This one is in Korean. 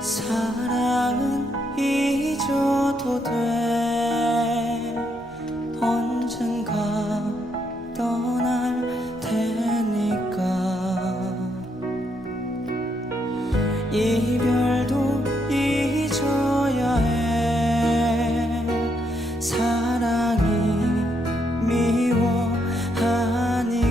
사랑은 잊어도 돼. 언젠가 떠날 테니까. 이별